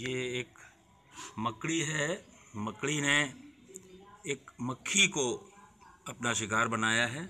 ये एक मकड़ी है। मकड़ी ने एक मक्खी को अपना शिकार बनाया है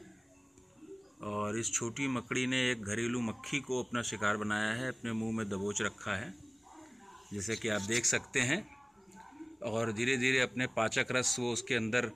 और इस छोटी मकड़ी ने एक घरेलू मक्खी को अपना शिकार बनाया है, अपने मुँह में दबोच रखा है, जैसे कि आप देख सकते हैं। और धीरे धीरे अपने पाचक रस वो उसके अंदर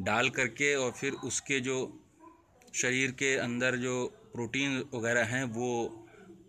डाल करके और फिर उसके जो शरीर के अंदर जो प्रोटीन वगैरह हैं वो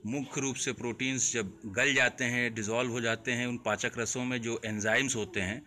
मुख्य रूप से प्रोटीन्स जब गल जाते हैं डिज़ोल्व हो जाते हैं उन पाचक रसों में जो एंजाइम्स होते हैं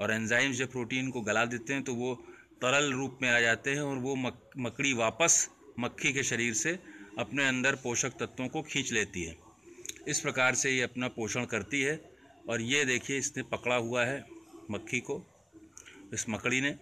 और एंजाइम्स जब प्रोटीन को गला देते हैं तो वो तरल रूप में आ जाते हैं और वो मक, मकड़ी वापस मक्खी के शरीर से अपने अंदर पोषक तत्वों को खींच लेती है। इस प्रकार से ये अपना पोषण करती है और ये देखिए इसने पकड़ा हुआ है मक्खी को इस मकड़ी ने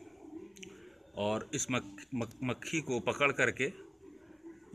और इस मक, मक, मक्खी को पकड़ करके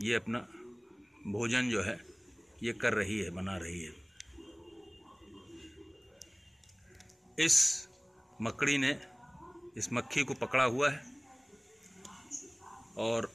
ये अपना भोजन जो है ये कर रही है, बना रही है। इस मकड़ी ने, इस मक्खी को पकड़ा हुआ है और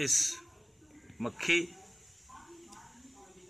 इस मक्खी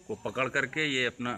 को पकड़ करके ये अपना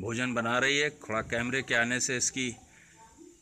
भोजन बना रही है। थोड़ा कैमरे के आने से इसकी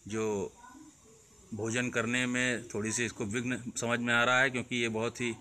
जो भोजन करने में थोड़ी सी इसको विघ्न समझ में आ रहा है क्योंकि ये बहुत ही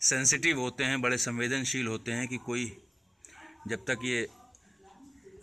सेंसिटिव होते हैं, बड़े संवेदनशील होते हैं कि कोई जब तक ये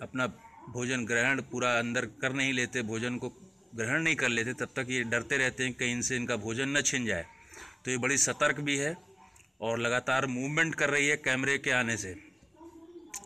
अपना भोजन ग्रहण पूरा अंदर कर नहीं लेते, भोजन को ग्रहण नहीं कर लेते, तब तक ये डरते रहते हैं कहीं इनसे इनका भोजन न छिन जाए। तो ये बड़ी सतर्क भी है और लगातार मूवमेंट कर रही है कैमरे के आने से।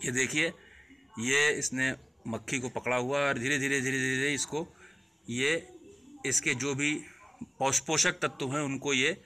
ये देखिए, ये इसने मक्खी को पकड़ा हुआ और धीरे धीरे धीरे धीरे इसको ये इसके जो भी पोषक तत्व हैं, उनको ये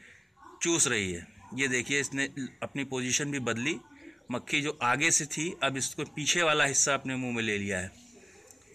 चूस रही है। ये देखिए, इसने अपनी पोजीशन भी बदली। मक्खी जो आगे से थी, अब इसको पीछे वाला हिस्सा अपने मुँह में ले लिया है।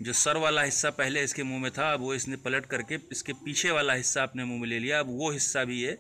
जो सर वाला हिस्सा पहले इसके मुँह में था, अब वो इसने पलट करके इसके पीछे वाला हिस्सा अपने मुँह में ले लिया। अब वो हिस्सा भी ये,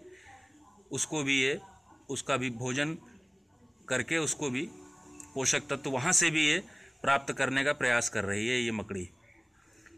उसको भी ये, उसका भी भोजन करके उसको भी पोषक तत्व वहाँ से भी ये प्राप्त करने का प्रयास कर रही है ये मकड़ी।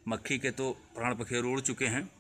मक्खी के तो प्राण पखेरु उड़ चुके हैं।